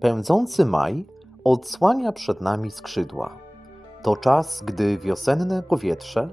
Pędzący maj odsłania przed nami skrzydła. To czas, gdy wiosenne powietrze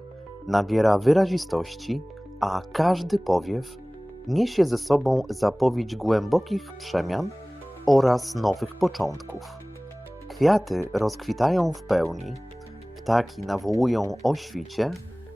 nabiera wyrazistości, a każdy powiew niesie ze sobą zapowiedź głębokich przemian oraz nowych początków. Kwiaty rozkwitają w pełni, ptaki nawołują o świcie,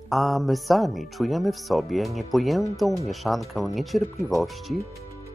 a my sami czujemy w sobie niepojętą mieszankę niecierpliwości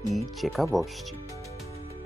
i ciekawości.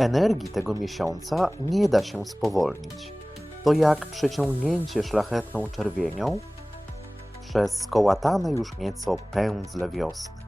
Energii tego miesiąca nie da się spowolnić. To jak przeciągnięcie szlachetną czerwienią przez skołatane już nieco pędzle wiosny.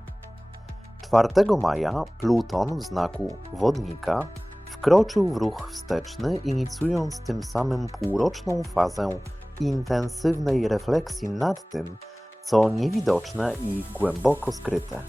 4 maja Pluton w znaku wodnika wkroczył w ruch wsteczny, inicjując tym samym półroczną fazę intensywnej refleksji nad tym, co niewidoczne i głęboko skryte.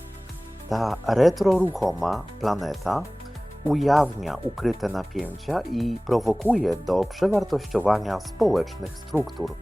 Ta retroruchoma planeta ujawnia ukryte napięcia i prowokuje do przewartościowania społecznych struktur.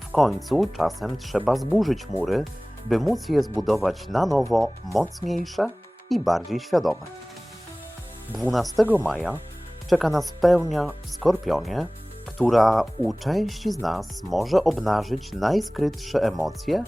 W końcu czasem trzeba zburzyć mury, by móc je zbudować na nowo, mocniejsze i bardziej świadome. 12 maja czeka nas pełnia w Skorpionie, która u części z nas może obnażyć najskrytsze emocje,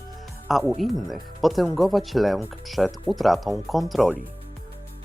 a u innych potęgować lęk przed utratą kontroli.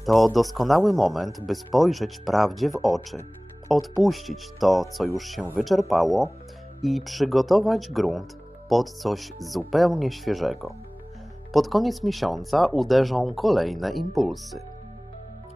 To doskonały moment, by spojrzeć prawdzie w oczy, odpuścić to, co już się wyczerpało i przygotować grunt pod coś zupełnie świeżego. Pod koniec miesiąca uderzą kolejne impulsy.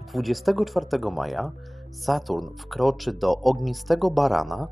24 maja Saturn wkroczy do ognistego barana,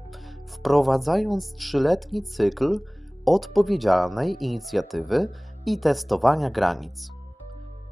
wprowadzając trzyletni cykl odpowiedzialnej inicjatywy i testowania granic.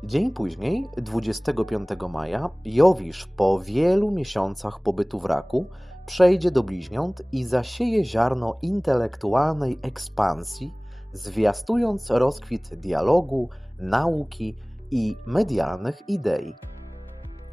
Dzień później, 25 maja, Jowisz po wielu miesiącach pobytu w raku przejdzie do bliźniąt i zasieje ziarno intelektualnej ekspansji, zwiastując rozkwit dialogu, nauki i medialnych idei.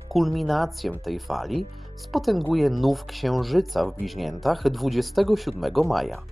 Kulminację tej fali spotęguje nów księżyca w bliźniętach 27 maja,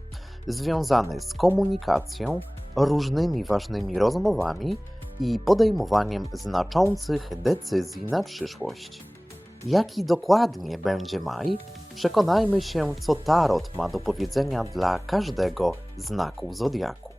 związany z komunikacją, różnymi ważnymi rozmowami i podejmowaniem znaczących decyzji na przyszłość. Jaki dokładnie będzie maj, przekonajmy się, co Tarot ma do powiedzenia dla każdego znaku zodiaku.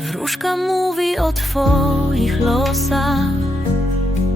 Wróżka mówi o twoich losach.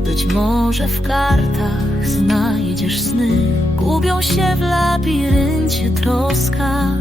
Być może w kartach znajdziesz sny. Gubią się w labiryncie troskach.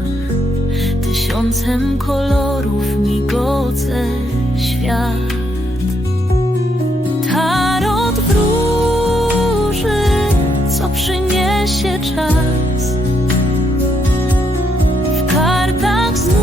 Tysiącem kolorów migoce świat. Tarot wróży, co przyniesie czas. W kartach znów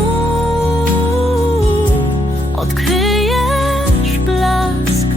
odkryjesz blask.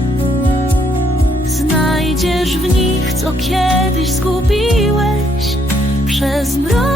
Znajdziesz w nich, co kiedyś zgubiłeś. Przez mrok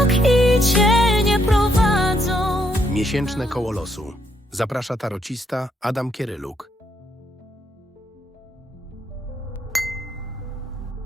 Miesięczne koło losu. Zaprasza tarocista Adam Kieryluk.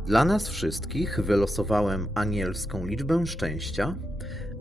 Dla nas wszystkich wylosowałem anielską liczbę szczęścia.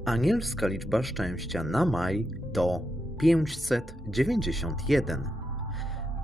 Anielska liczba szczęścia na maj to 591.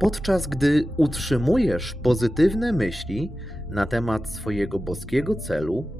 Podczas gdy utrzymujesz pozytywne myśli na temat swojego boskiego celu,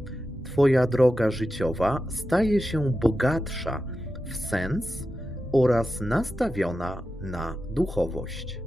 Twoja droga życiowa staje się bogatsza w sens oraz nastawiona na duchowość.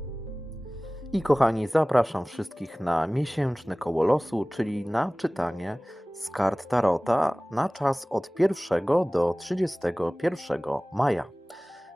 I kochani, zapraszam wszystkich na miesięczne koło losu, czyli na czytanie z kart Tarota na czas od 1 do 31 maja.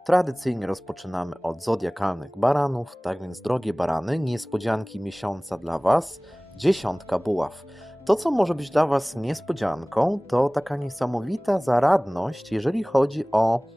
Tradycyjnie rozpoczynamy od zodiakalnych baranów, tak więc drogie barany, niespodzianki miesiąca dla Was, dziesiątka buław. To, co może być dla Was niespodzianką, to taka niesamowita zaradność, jeżeli chodzi o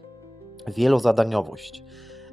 wielozadaniowość.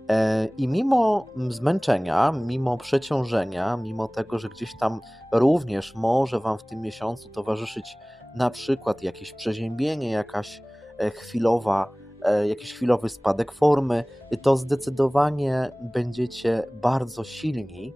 E, I mimo zmęczenia, mimo przeciążenia, mimo tego, że gdzieś tam również może Wam w tym miesiącu towarzyszyć na przykład jakieś przeziębienie, jakaś e, chwilowa, e, jakiś chwilowy spadek formy, to zdecydowanie będziecie bardzo silni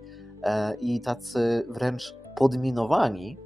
i tacy wręcz podminowani,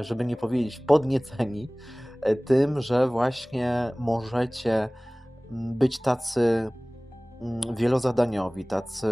żeby nie powiedzieć podnieceni tym, że właśnie możecie być tacy mm, wielozadaniowi, tacy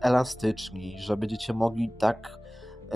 elastyczni, że będziecie mogli tak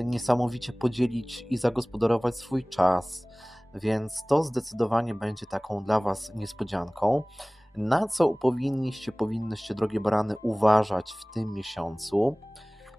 niesamowicie podzielić i zagospodarować swój czas, więc to zdecydowanie będzie taką dla Was niespodzianką. Na co powinniście, powinnyście, drogie barany, uważać w tym miesiącu?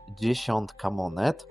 Dziesiątka monet.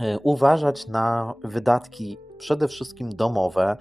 E, Uważać na wydatki przede wszystkim domowe,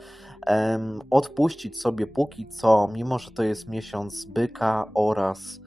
odpuścić sobie póki co, mimo że to jest miesiąc byka oraz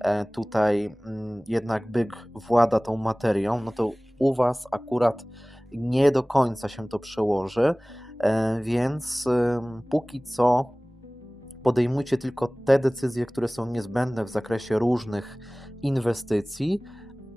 e, tutaj mm, jednak byk włada tą materią, no to u Was akurat nie do końca się to przełoży, e, więc póki co podejmujcie tylko te decyzje, które są niezbędne w zakresie różnych inwestycji,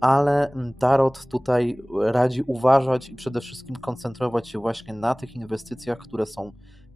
ale mm, Tarot tutaj radzi uważać i przede wszystkim koncentrować się właśnie na tych inwestycjach, które są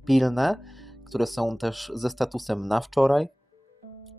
pilne, które są też ze statusem na wczoraj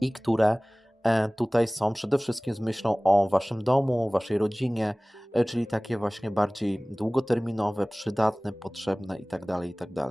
i które e, tutaj są przede wszystkim z myślą o waszym domu, waszej rodzinie, e, czyli takie właśnie bardziej długoterminowe, przydatne, potrzebne itd. itd.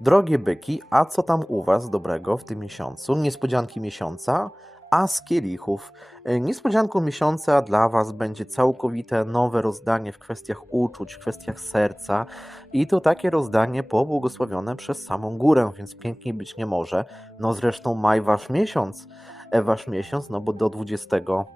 Drogie byki, a co tam u Was dobrego w tym miesiącu? Niespodzianki miesiąca, a z kielichów. E, Niespodzianką miesiąca dla Was będzie całkowite nowe rozdanie w kwestiach uczuć, w kwestiach serca i to takie rozdanie pobłogosławione przez samą górę, więc piękniej być nie może. No zresztą maj Wasz miesiąc, e, Wasz miesiąc, no bo do 20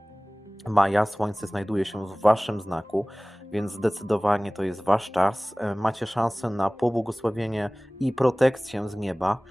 maja słońce znajduje się w Waszym znaku, więc zdecydowanie to jest Wasz czas. E, Macie szansę na pobłogosławienie i protekcję z nieba.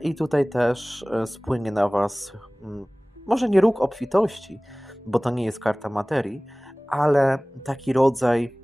I tutaj też spłynie na Was, mm, może nie róg obfitości, bo to nie jest karta materii, ale taki rodzaj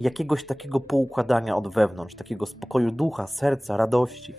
jakiegoś takiego poukładania od wewnątrz, takiego spokoju ducha, serca, radości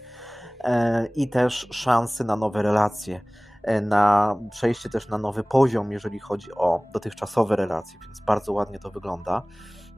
e, i też szansy na nowe relacje, e, na przejście też na nowy poziom, jeżeli chodzi o dotychczasowe relacje, więc bardzo ładnie to wygląda.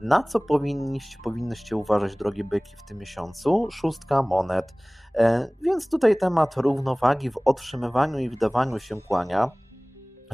Na co powinniście, powinnyście uważać, drogie byki, w tym miesiącu? Szóstka monet. E, Więc tutaj temat równowagi w otrzymywaniu i wydawaniu się kłania.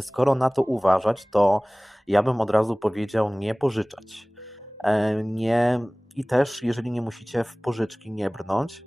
Skoro na to uważać, to ja bym od razu powiedział nie pożyczać. E, Nie, I też, jeżeli nie musicie w pożyczki nie brnąć,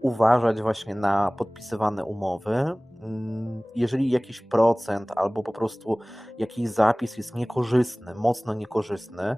uważać właśnie na podpisywane umowy. Mm, Jeżeli jakiś procent albo po prostu jakiś zapis jest niekorzystny, mocno niekorzystny,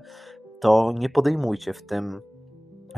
to nie podejmujcie w tym,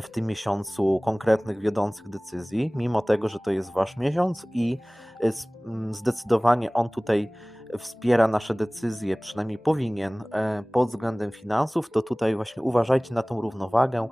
w tym miesiącu konkretnych wiodących decyzji, mimo tego, że to jest wasz miesiąc i s- mm, zdecydowanie on tutaj wspiera nasze decyzje, przynajmniej powinien e, pod względem finansów, to tutaj właśnie uważajcie na tą równowagę.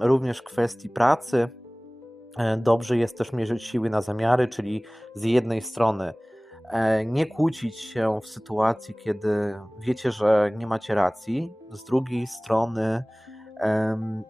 Również kwestii pracy e, dobrze jest też mierzyć siły na zamiary, czyli z jednej strony e, nie kłócić się w sytuacji, kiedy wiecie, że nie macie racji, z drugiej strony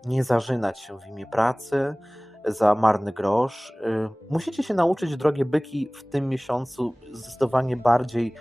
nie zażynać się w imię pracy za marny grosz. Y, Musicie się nauczyć, drogie byki, w tym miesiącu zdecydowanie bardziej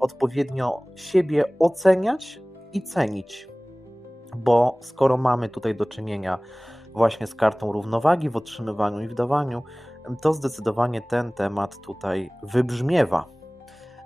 odpowiednio siebie oceniać i cenić, bo skoro mamy tutaj do czynienia właśnie z kartą równowagi w otrzymywaniu i w dawaniu, to zdecydowanie ten temat tutaj wybrzmiewa.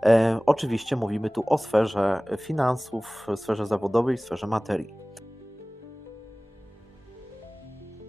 E, oczywiście mówimy tu o sferze finansów, sferze zawodowej, sferze materii.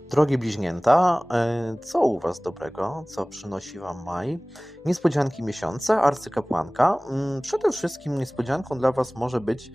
Drogie bliźnięta, e, co u Was dobrego? Co przynosi Wam maj? Niespodzianki miesiąca, arcykapłanka. Mm, Przede wszystkim niespodzianką dla Was może być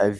e,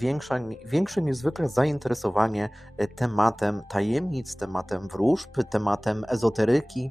większe niezwykle zainteresowanie e, tematem tajemnic, tematem wróżb, tematem ezoteryki.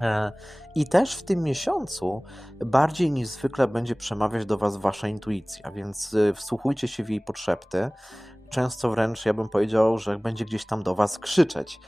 E, I też w tym miesiącu bardziej niż zwykle będzie przemawiać do Was Wasza intuicja, więc wsłuchujcie się w jej podszepty. Często wręcz ja bym powiedział, że będzie gdzieś tam do Was krzyczeć,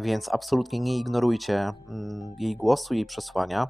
więc absolutnie nie ignorujcie mm, jej głosu, jej przesłania.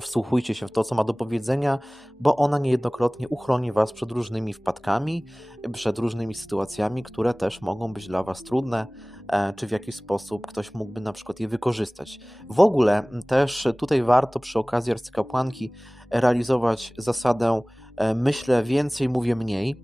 Wsłuchujcie się w to, co ma do powiedzenia, bo ona niejednokrotnie uchroni Was przed różnymi wpadkami, przed różnymi sytuacjami, które też mogą być dla Was trudne, e, czy w jakiś sposób ktoś mógłby na przykład je wykorzystać. W ogóle też tutaj warto przy okazji arcykapłanki realizować zasadę e, myślę więcej, mówię mniej,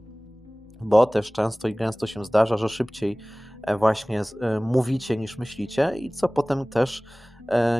bo też często i gęsto się zdarza, że szybciej e, właśnie mówicie niż myślicie i co potem też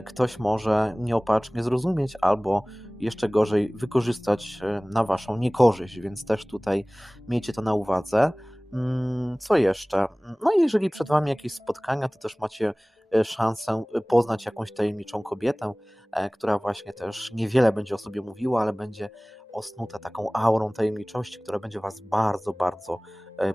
ktoś może nieopatrznie zrozumieć albo jeszcze gorzej wykorzystać e, na waszą niekorzyść, więc też tutaj miejcie to na uwadze. Mm, Co jeszcze? No jeżeli przed wami jakieś spotkania, to też macie e, szansę poznać jakąś tajemniczą kobietę, e, która właśnie też niewiele będzie o sobie mówiła, ale będzie osnute taką aurą tajemniczości, która będzie Was bardzo, bardzo e,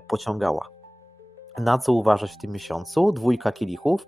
pociągała. Na co uważać w tym miesiącu? Dwójka kielichów.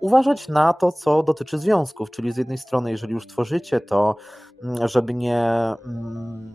Uważać na to, co dotyczy związków, czyli z jednej strony, jeżeli już tworzycie, to mm, żeby nie, mm,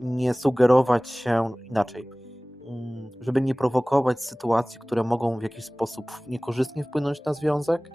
nie sugerować się inaczej, mm, żeby nie prowokować sytuacji, które mogą w jakiś sposób niekorzystnie wpłynąć na związek.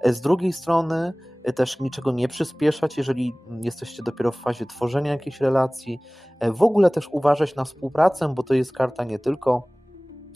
E, Z drugiej strony, e, też niczego nie przyspieszać, jeżeli jesteście dopiero w fazie tworzenia jakiejś relacji. E, W ogóle też uważać na współpracę, bo to jest karta nie tylko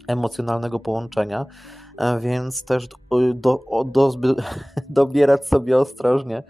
emocjonalnego połączenia, e, więc też do, do, dobierać sobie ostrożnie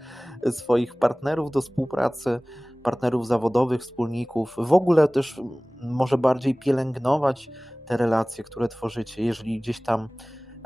swoich partnerów do współpracy, partnerów zawodowych, wspólników. W ogóle też może bardziej pielęgnować te relacje, które tworzycie, jeżeli gdzieś tam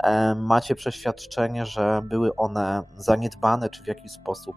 e, macie przeświadczenie, że były one zaniedbane, czy w jakiś sposób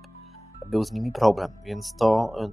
był z nimi problem. Więc to e,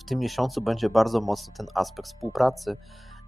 w tym miesiącu będzie bardzo mocno ten aspekt współpracy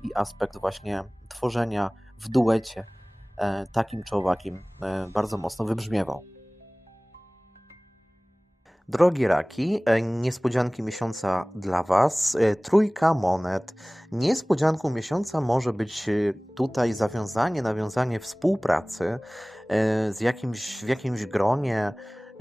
i aspekt właśnie tworzenia w duecie e, takim czy owakim e, bardzo mocno wybrzmiewał. Drogie raki, e, niespodzianki miesiąca dla Was. Trójka monet. Niespodzianką miesiąca może być tutaj zawiązanie, nawiązanie współpracy z jakimś, w jakimś gronie,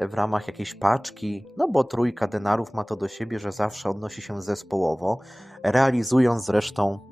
w ramach jakiejś paczki, no bo trójka denarów ma to do siebie, że zawsze odnosi się zespołowo, realizując zresztą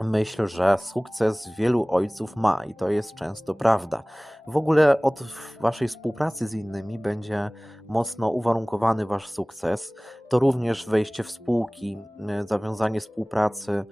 myśl, że sukces wielu ojców ma i to jest często prawda. W ogóle od Waszej współpracy z innymi będzie mocno uwarunkowany Wasz sukces. To również wejście w spółki, y, zawiązanie współpracy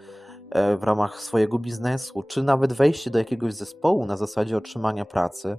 e, w ramach swojego biznesu, czy nawet wejście do jakiegoś zespołu na zasadzie otrzymania pracy.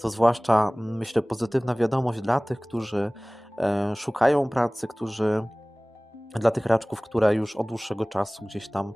To zwłaszcza, myślę, pozytywna wiadomość dla tych, którzy e, szukają pracy, którzy dla tych raczków, które już od dłuższego czasu gdzieś tam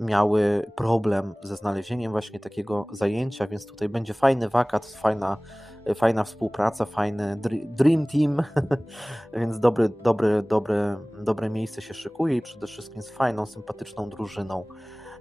miały problem ze znalezieniem właśnie takiego zajęcia, więc tutaj będzie fajny wakat, fajna, fajna współpraca, fajny dr- dream team, więc dobry, dobry, dobry, dobre miejsce się szykuje i przede wszystkim z fajną, sympatyczną drużyną,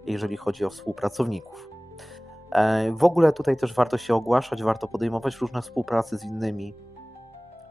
jeżeli chodzi o współpracowników. E, W ogóle tutaj też warto się ogłaszać, warto podejmować różne współprace z innymi,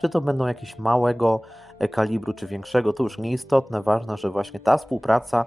czy to będą jakieś małego e, kalibru, czy większego, to już nieistotne. Ważne, że właśnie ta współpraca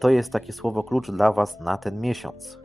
to jest takie słowo klucz dla Was na ten miesiąc.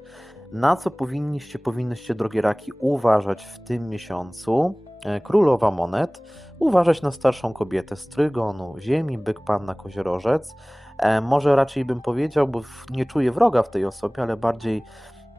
Na co powinniście, powinnyście, drogie raki, uważać w tym miesiącu? E, Królowa monet, uważać na starszą kobietę z trygonu, ziemi, byk, panna, koziorożec. E, Może raczej bym powiedział, bo nie czuję wroga w tej osobie, ale bardziej,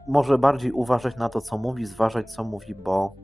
może bardziej uważać na to, co mówi, zważać, co mówi, bo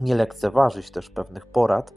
nie lekceważyć też pewnych porad,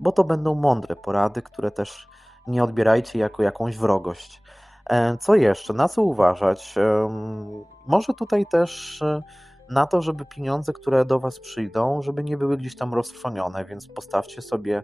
bo to będą mądre porady, które też nie odbierajcie jako jakąś wrogość. E, Co jeszcze? Na co uważać? Em, Może tutaj też e, na to, żeby pieniądze, które do Was przyjdą, żeby nie były gdzieś tam roztrwonione, więc postawcie sobie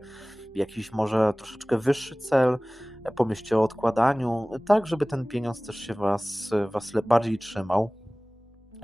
jakiś może troszeczkę wyższy cel, e, pomyślcie o odkładaniu, tak żeby ten pieniądz też się Was, was bardziej trzymał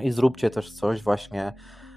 i zróbcie też coś właśnie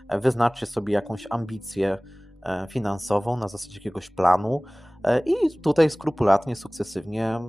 e, wyznaczcie sobie jakąś ambicję e, finansową na zasadzie jakiegoś planu e, i tutaj skrupulatnie, sukcesywnie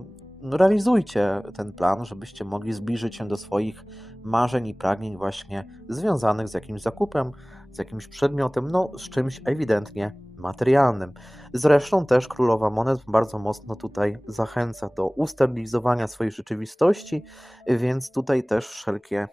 realizujcie ten plan, żebyście mogli zbliżyć się do swoich marzeń i pragnień właśnie związanych z jakimś zakupem, z jakimś przedmiotem, no z czymś ewidentnie materialnym. Zresztą też Królowa Monet bardzo mocno tutaj zachęca do ustabilizowania swojej rzeczywistości, więc tutaj też wszelkie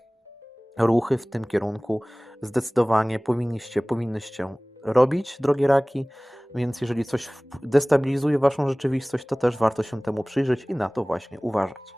ruchy w tym kierunku zdecydowanie powinniście, powinnyście robić, drogie raki. Więc jeżeli coś destabilizuje waszą rzeczywistość, to też warto się temu przyjrzeć i na to właśnie uważać.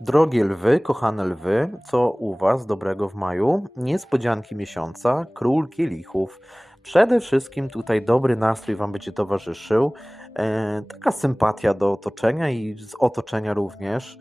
Drogie lwy, kochane lwy, co u was dobrego w maju? Niespodzianki miesiąca, król kielichów. Przede wszystkim tutaj dobry nastrój wam będzie towarzyszył. E, taka sympatia do otoczenia i z otoczenia również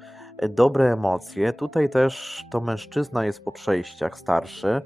dobre emocje. Tutaj też to mężczyzna jest po przejściach starszy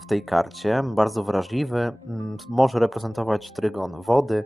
w tej karcie, bardzo wrażliwy, mm, może reprezentować trygon wody,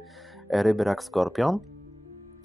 ryby, rak, skorpion,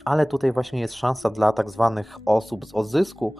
ale tutaj właśnie jest szansa dla tak zwanych osób z odzysku,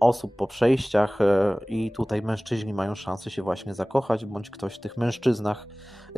osób po przejściach e, i tutaj mężczyźni mają szansę się właśnie zakochać, bądź ktoś w tych mężczyznach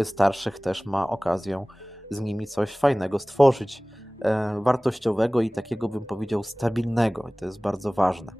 starszych też ma okazję z nimi coś fajnego stworzyć, e, wartościowego i takiego bym powiedział stabilnego. I to jest bardzo ważne.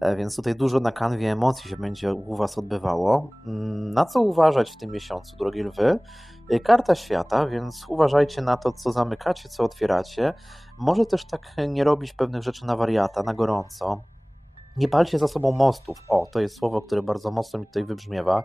E, Więc tutaj dużo na kanwie emocji się będzie u Was odbywało. Mm, Na co uważać w tym miesiącu, drogie lwy? Y, Karta świata, więc uważajcie na to, co zamykacie, co otwieracie. Może też tak nie robić pewnych rzeczy na wariata, na gorąco. Nie palcie za sobą mostów. O, to jest słowo, które bardzo mocno mi tutaj wybrzmiewa.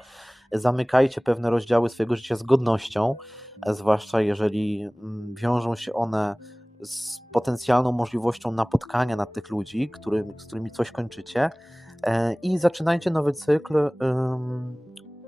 Zamykajcie pewne rozdziały swojego życia z godnością, e, zwłaszcza jeżeli mm, wiążą się one z potencjalną możliwością napotkania na tych ludzi, którym, z którymi coś kończycie. E, I zaczynajcie nowy cykl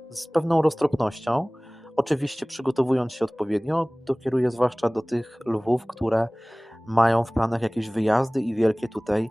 z pewną roztropnością. Oczywiście przygotowując się odpowiednio, to kieruję zwłaszcza do tych lwów, które mają w planach jakieś wyjazdy i wielkie tutaj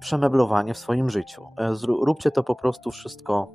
przemeblowanie w swoim życiu. E, Róbcie to po prostu wszystko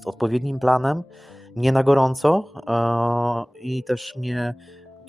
z odpowiednim planem, nie na gorąco e, i też nie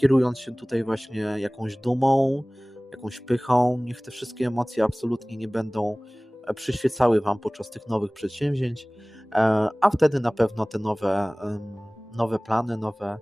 kierując się tutaj właśnie jakąś dumą, jakąś pychą. Niech te wszystkie emocje absolutnie nie będą e, przyświecały Wam podczas tych nowych przedsięwzięć, e, a wtedy na pewno te nowe, nowe plany, nowe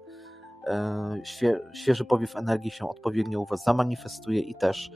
e, świe, świeży powiew energii się odpowiednio u Was zamanifestuje i też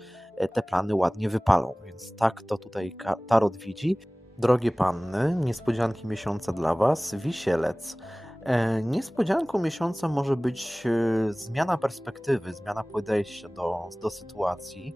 te plany ładnie wypalą. Więc tak to tutaj Tarot widzi. Drogie panny, niespodzianki miesiąca dla Was, wisielec. E, Niespodzianką miesiąca może być e, zmiana perspektywy, zmiana podejścia do, do sytuacji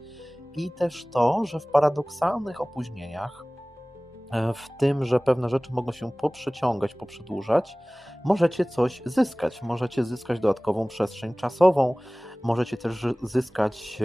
i też to, że w paradoksalnych opóźnieniach, e, w tym, że pewne rzeczy mogą się poprzeciągać, poprzedłużać, możecie coś zyskać. Możecie zyskać dodatkową przestrzeń czasową, możecie też zyskać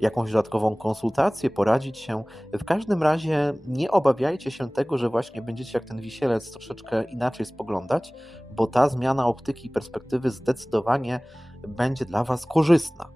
jakąś dodatkową konsultację, poradzić się. W każdym razie nie obawiajcie się tego, że właśnie będziecie jak ten wisielec troszeczkę inaczej spoglądać, bo ta zmiana optyki i perspektywy zdecydowanie będzie dla Was korzystna.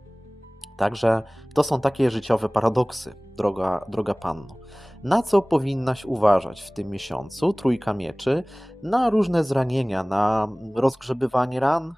Także to są takie życiowe paradoksy, droga, droga panno. Na co powinnaś uważać w tym miesiącu? Trójka mieczy, na różne zranienia, na rozgrzebywanie ran,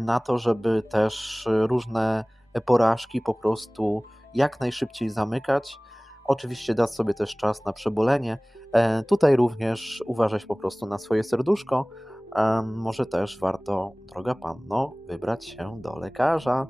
na to, żeby też różne porażki po prostu jak najszybciej zamykać. Oczywiście dać sobie też czas na przebolenie. E, Tutaj również uważać po prostu na swoje serduszko. E, Może też warto, droga panno, wybrać się do lekarza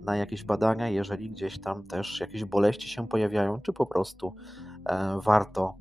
na jakieś badania, jeżeli gdzieś tam też jakieś boleści się pojawiają, czy po prostu e, warto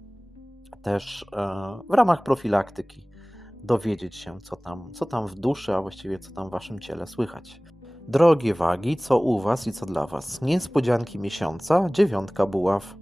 też e, w ramach profilaktyki dowiedzieć się, co tam, co tam w duszy, a właściwie co tam w waszym ciele słychać. Drogie wagi, co u Was i co dla Was? Niespodzianki miesiąca, dziewiątka buław.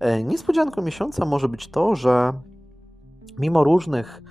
E, Niespodzianką miesiąca może być to, że mimo różnych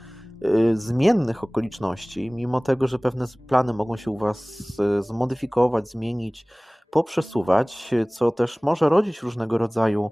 y, zmiennych okoliczności, mimo tego, że pewne plany mogą się u Was y, zmodyfikować, zmienić, poprzesuwać, co też może rodzić różnego rodzaju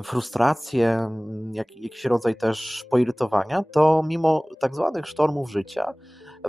y, frustrację, mm, jak, jakiś rodzaj też poirytowania, to mimo tak zwanych sztormów życia,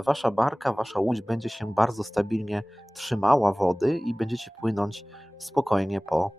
wasza barka, wasza łódź będzie się bardzo stabilnie trzymała wody i będziecie płynąć spokojnie po,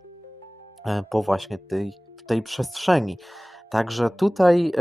e, po właśnie tej, tej przestrzeni. Także tutaj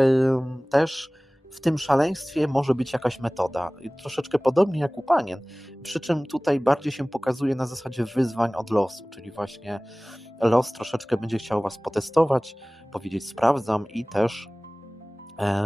też w tym szaleństwie może być jakaś metoda. Troszeczkę podobnie jak u panien. Przy czym tutaj bardziej się pokazuje na zasadzie wyzwań od losu, czyli właśnie los troszeczkę będzie chciał was potestować, powiedzieć sprawdzam i też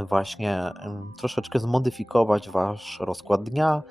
właśnie em, troszeczkę zmodyfikować wasz rozkład dnia,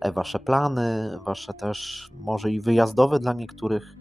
e, wasze plany, wasze też może i wyjazdowe dla niektórych,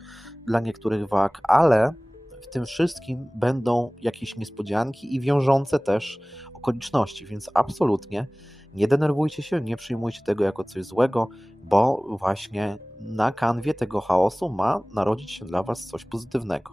dla niektórych wag, ale w tym wszystkim będą jakieś niespodzianki i wiążące też okoliczności, więc absolutnie nie denerwujcie się, nie przyjmujcie tego jako coś złego, bo właśnie na kanwie tego chaosu ma narodzić się dla Was coś pozytywnego.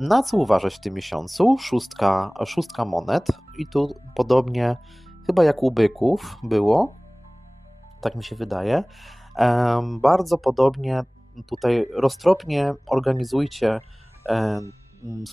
Na co uważać w tym miesiącu? Szóstka, szóstka monet i tu podobnie chyba jak u byków było, tak mi się wydaje. Bardzo podobnie tutaj roztropnie organizujcie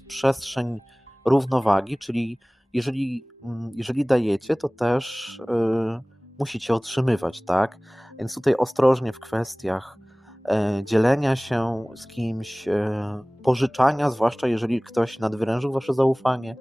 przestrzeń równowagi, czyli jeżeli, mm, jeżeli dajecie, to też y, musicie otrzymywać, tak? Więc tutaj ostrożnie w kwestiach e, dzielenia się z kimś, e, pożyczania, zwłaszcza jeżeli ktoś nadwyrężył wasze zaufanie.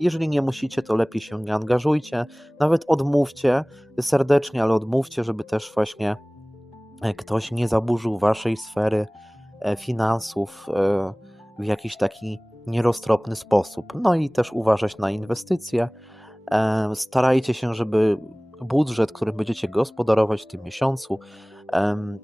Jeżeli nie musicie, to lepiej się nie angażujcie. Nawet odmówcie serdecznie, ale odmówcie, żeby też właśnie e, ktoś nie zaburzył waszej sfery finansów w jakiś taki nieroztropny sposób. No i też uważać na inwestycje. E, Starajcie się, żeby budżet, którym będziecie gospodarować w tym miesiącu,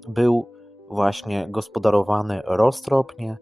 był właśnie gospodarowany roztropnie,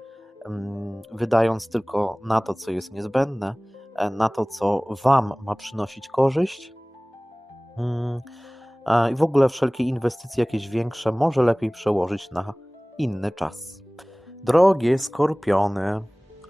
wydając tylko na to, co jest niezbędne, e, na to, co Wam ma przynosić korzyść. Mm, a I w ogóle wszelkie inwestycje jakieś większe może lepiej przełożyć na inny czas. Drogie skorpiony,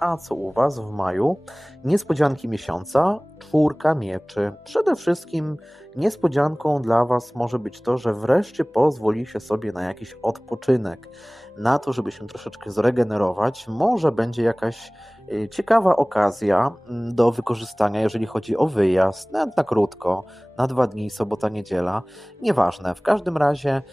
a co u Was w maju? Niespodzianki miesiąca, czwórka mieczy. Przede wszystkim niespodzianką dla Was może być to, że wreszcie pozwolicie sobie na jakiś odpoczynek, na to, żeby się troszeczkę zregenerować. Może będzie jakaś y, ciekawa okazja mm, do wykorzystania, jeżeli chodzi o wyjazd, nawet na krótko, na dwa dni, sobota, niedziela. Nieważne. W każdym razie.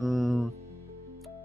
Mm,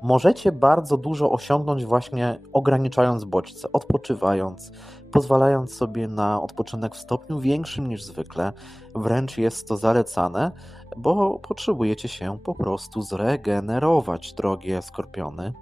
możecie bardzo dużo osiągnąć właśnie ograniczając bodźce, odpoczywając, pozwalając sobie na odpoczynek w stopniu większym niż zwykle. Wręcz jest to zalecane, bo potrzebujecie się po prostu zregenerować, drogie skorpiony.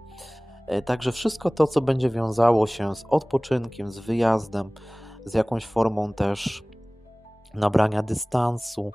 E, Także wszystko to, co będzie wiązało się z odpoczynkiem, z wyjazdem, z jakąś formą też nabrania dystansu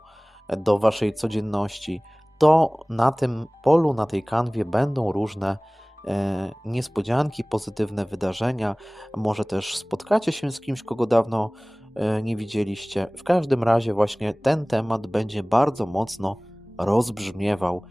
do waszej codzienności, to na tym polu, na tej kanwie będą różne e, niespodzianki, pozytywne wydarzenia. Może też spotkacie się z kimś, kogo dawno e, nie widzieliście. W każdym razie, właśnie ten temat będzie bardzo mocno rozbrzmiewał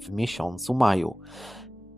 w miesiącu maju.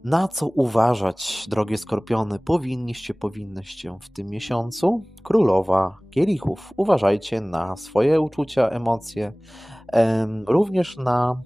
Na co uważać, drogie skorpiony, powinniście, powinnyście w tym miesiącu? Królowa kielichów. Uważajcie na swoje uczucia, emocje, em, również na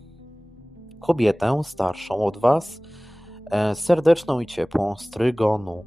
kobietę starszą od Was, e, serdeczną i ciepłą strygonu,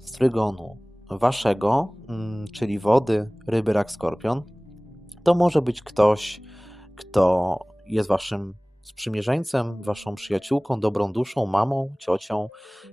strygonu Waszego, mm, czyli wody, ryby, rak, skorpion. To może być ktoś, kto jest Waszym sprzymierzeńcem, Waszą przyjaciółką, dobrą duszą, mamą, ciocią.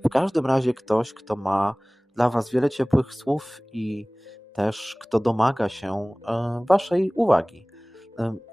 W każdym razie ktoś, kto ma dla Was wiele ciepłych słów i też kto domaga się e, Waszej uwagi.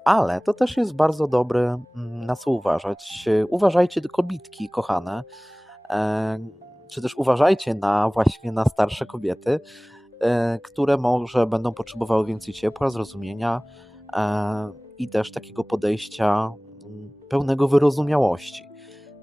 Ale to też jest bardzo dobre, mm, na co uważać. Uważajcie tylko bitki, kochane, czy też uważajcie na właśnie na starsze kobiety, e, które może będą potrzebowały więcej ciepła, zrozumienia e, i też takiego podejścia mm, pełnego wyrozumiałości.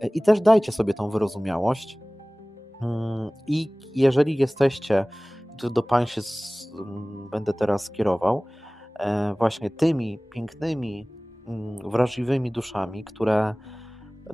E, I też dajcie sobie tą wyrozumiałość. Mm, I jeżeli jesteście, do pań się z, będę teraz skierował, właśnie tymi pięknymi, mm, wrażliwymi duszami, które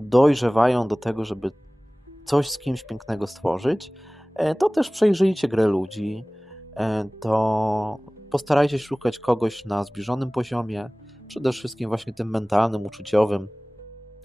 dojrzewają do tego, żeby coś z kimś pięknego stworzyć, e, to też przejrzyjcie grę ludzi, e, to postarajcie się szukać kogoś na zbliżonym poziomie, przede wszystkim właśnie tym mentalnym, uczuciowym,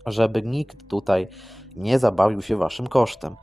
żeby nikt tutaj nie zabawił się waszym kosztem.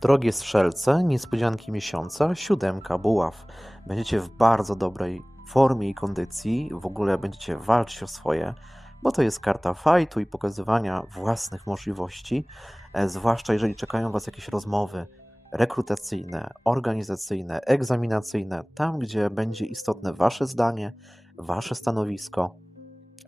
Drogie strzelce, niespodzianki miesiąca, siódemka buław. Będziecie w bardzo dobrej formie i kondycji, w ogóle będziecie walczyć o swoje, bo to jest karta fajtu i pokazywania własnych możliwości, e, zwłaszcza jeżeli czekają Was jakieś rozmowy rekrutacyjne, organizacyjne, egzaminacyjne, tam gdzie będzie istotne Wasze zdanie, Wasze stanowisko,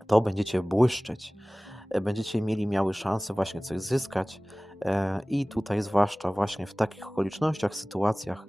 to będziecie błyszczeć, e, będziecie mieli miały szansę właśnie coś zyskać e, i tutaj zwłaszcza właśnie w takich okolicznościach, sytuacjach,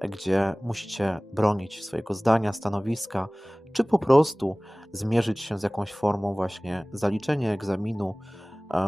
gdzie musicie bronić swojego zdania, stanowiska, czy po prostu zmierzyć się z jakąś formą właśnie zaliczenia egzaminu, e,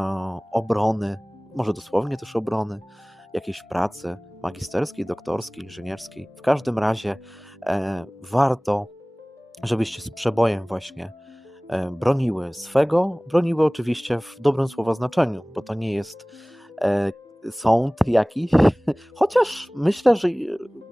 obrony, może dosłownie też obrony, jakiejś pracy magisterskiej, doktorskiej, inżynierskiej. W każdym razie e, warto, żebyście z przebojem właśnie e, broniły swego, broniły oczywiście w dobrym słowa znaczeniu, bo to nie jest e, sąd jakiś, chociaż myślę, że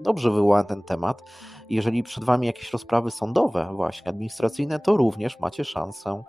dobrze wywołałem ten temat. Jeżeli przed Wami jakieś rozprawy sądowe, właśnie administracyjne, to również macie szansę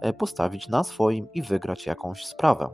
e, postawić na swoim i wygrać jakąś sprawę.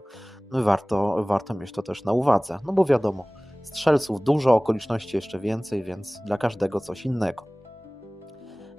No warto, warto mieć to też na uwadze, no bo wiadomo, strzelców dużo, okoliczności jeszcze więcej, więc dla każdego coś innego.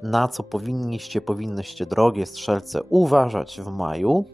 Na co powinniście, powinnyście, drogie strzelce, uważać w maju?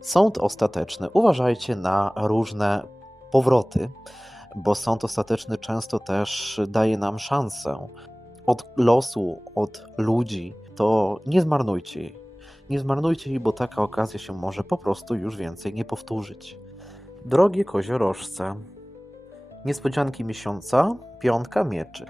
Sąd ostateczny. Uważajcie na różne powroty, bo sąd ostateczny często też daje nam szansę od losu, od ludzi, to nie zmarnujcie jej. Nie zmarnujcie jej, bo taka okazja się może po prostu już więcej nie powtórzyć. Drogie koziorożce, niespodzianki miesiąca, piątka mieczy.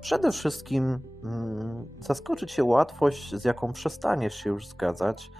Przede wszystkim mm, zaskoczy Cię łatwość, z jaką przestaniesz się już zgadzać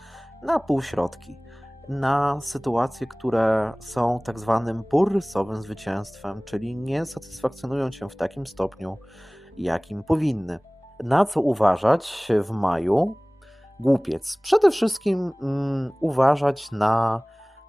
na półśrodki, na sytuacje, które są tak zwanym półrysowym zwycięstwem, czyli nie satysfakcjonują Cię w takim stopniu, jakim powinny. Na co uważać w maju? Głupiec. Przede wszystkim mm, uważać na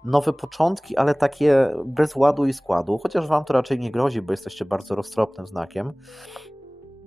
nowe początki, ale takie bez ładu i składu, chociaż wam to raczej nie grozi, bo jesteście bardzo roztropnym znakiem.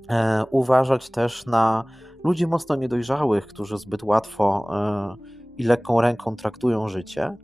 E, uważać też na ludzi mocno niedojrzałych, którzy zbyt łatwo e, i lekką ręką traktują życie,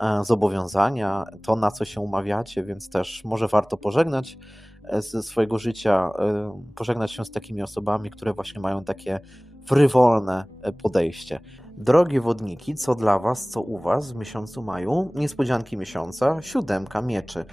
e, zobowiązania, to na co się umawiacie, więc też może warto pożegnać e, ze swojego życia, e, pożegnać się z takimi osobami, które właśnie mają takie frywolne podejście. Drogie wodniki, co dla Was, co u Was w miesiącu maju? Niespodzianki miesiąca, siódemka mieczy.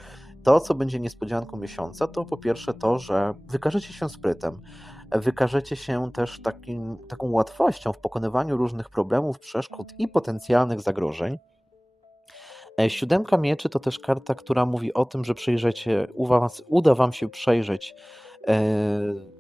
To, co będzie niespodzianką miesiąca, to po pierwsze to, że wykażecie się sprytem, wykażecie się też takim, taką łatwością w pokonywaniu różnych problemów, przeszkód i potencjalnych zagrożeń. E, Siódemka mieczy to też karta, która mówi o tym, że przejrzecie, uda Wam się przejrzeć e,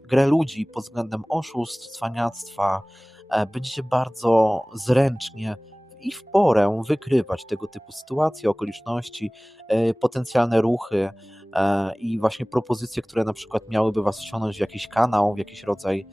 grę ludzi pod względem oszustw, cwaniactwa. E, będziecie bardzo zręcznie i w porę wykrywać tego typu sytuacje, okoliczności, potencjalne ruchy i właśnie propozycje, które na przykład miałyby Was wciągnąć w jakiś kanał, w jakiś rodzaj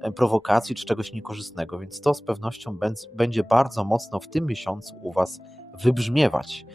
e, prowokacji czy czegoś niekorzystnego. Więc to z pewnością będzie bardzo mocno w tym miesiącu u Was wybrzmiewać.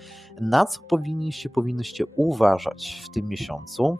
Na co powinniście, powinnyście uważać w tym miesiącu?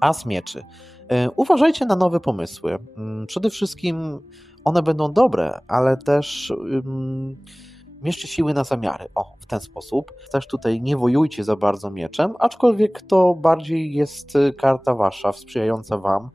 As mieczy. E, Uważajcie na nowe pomysły. Mm, Przede wszystkim one będą dobre, ale też mierzcie siły na zamiary. O, w ten sposób. Też tutaj nie wojujcie za bardzo mieczem, aczkolwiek to bardziej jest y, karta wasza, sprzyjająca wam,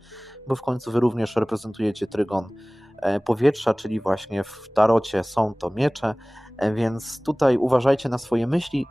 bo w końcu wy również reprezentujecie trygon e, powietrza, czyli właśnie w tarocie są to miecze, e, więc tutaj uważajcie na swoje myśli,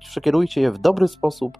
przekierujcie je w dobry sposób,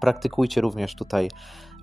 praktykujcie również tutaj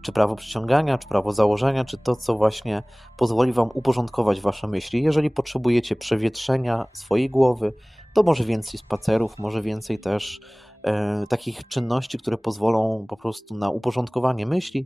czy prawo przyciągania, czy prawo założenia, czy to, co właśnie pozwoli Wam uporządkować Wasze myśli. Jeżeli potrzebujecie przewietrzenia swojej głowy, to może więcej spacerów, może więcej też e, takich czynności, które pozwolą po prostu na uporządkowanie myśli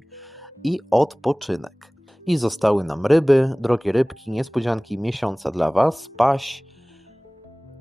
i odpoczynek. I zostały nam ryby, drogie rybki, niespodzianki miesiąca dla Was, paś,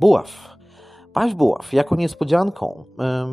buław. Paść buław jako niespodzianką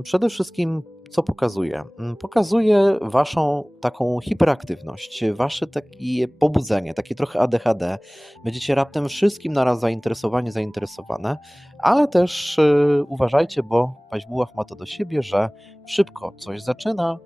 przede wszystkim co pokazuje? Ym, Pokazuje waszą taką hiperaktywność, wasze takie pobudzenie, takie trochę ADHD. Będziecie raptem wszystkim naraz zainteresowani, zainteresowane, ale też yy, uważajcie, bo paść buław ma to do siebie, że szybko coś zaczyna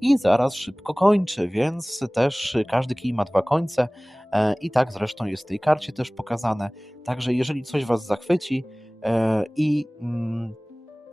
i zaraz szybko kończy, więc też każdy kij ma dwa końce e, i tak zresztą jest w tej karcie też pokazane. Także jeżeli coś was zachwyci, e, i mm,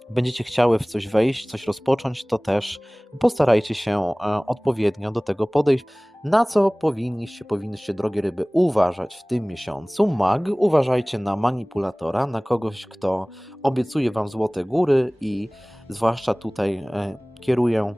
będziecie chciały w coś wejść, coś rozpocząć, to też postarajcie się e, odpowiednio do tego podejść. Na co powinniście, powinnyście, drogie ryby, uważać w tym miesiącu? Mag, uważajcie na manipulatora, na kogoś, kto obiecuje wam złote góry i zwłaszcza tutaj e, kieruję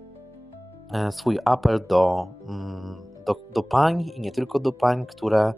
e, swój apel do, mm, do, do pań i nie tylko do pań, które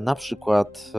na przykład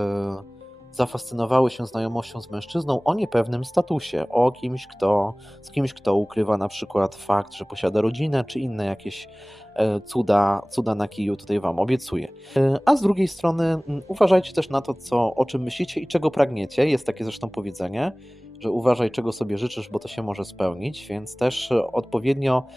zafascynowały się znajomością z mężczyzną o niepewnym statusie, o kimś, kto, z kimś, kto ukrywa na przykład fakt, że posiada rodzinę, czy inne jakieś e, cuda, cuda na kiju tutaj Wam obiecuję. E, A z drugiej strony mm, uważajcie też na to, co, o czym myślicie i czego pragniecie. Jest takie zresztą powiedzenie, że uważaj, czego sobie życzysz, bo to się może spełnić, więc też e, odpowiednio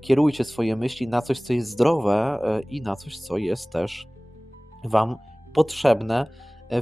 kierujcie swoje myśli na coś, co jest zdrowe i na coś, co jest też Wam potrzebne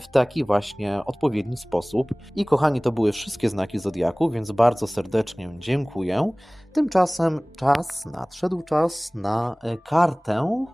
w taki właśnie odpowiedni sposób. I kochani, to były wszystkie znaki zodiaku, więc bardzo serdecznie dziękuję. Tymczasem czas, nadszedł czas na e, kartę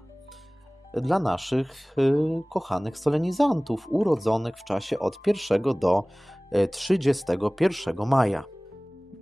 dla naszych e, kochanych solenizantów urodzonych w czasie od 1 do e, 31 maja.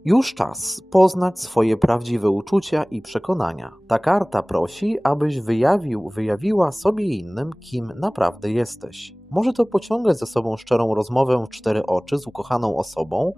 Już czas poznać swoje prawdziwe uczucia i przekonania. Ta karta prosi, abyś wyjawił, wyjawiła sobie innym, kim naprawdę jesteś. Może to pociągać za sobą szczerą rozmowę w cztery oczy z ukochaną osobą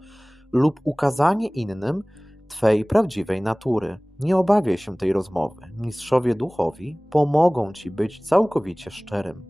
lub ukazanie innym Twej prawdziwej natury. Nie obawiaj się tej rozmowy. Mistrzowie duchowi pomogą Ci być całkowicie szczerym.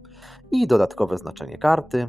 I dodatkowe znaczenie karty.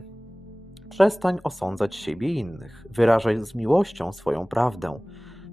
Przestań osądzać siebie i innych. Wyrażaj z miłością swoją prawdę.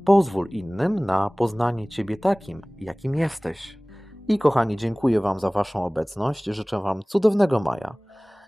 Pozwól innym na poznanie Ciebie takim, jakim jesteś. I kochani, dziękuję Wam za Waszą obecność. Życzę Wam cudownego maja.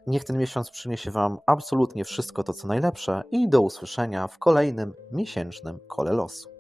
Niech ten miesiąc przyniesie Wam absolutnie wszystko to, co najlepsze i do usłyszenia w kolejnym miesięcznym kole losu.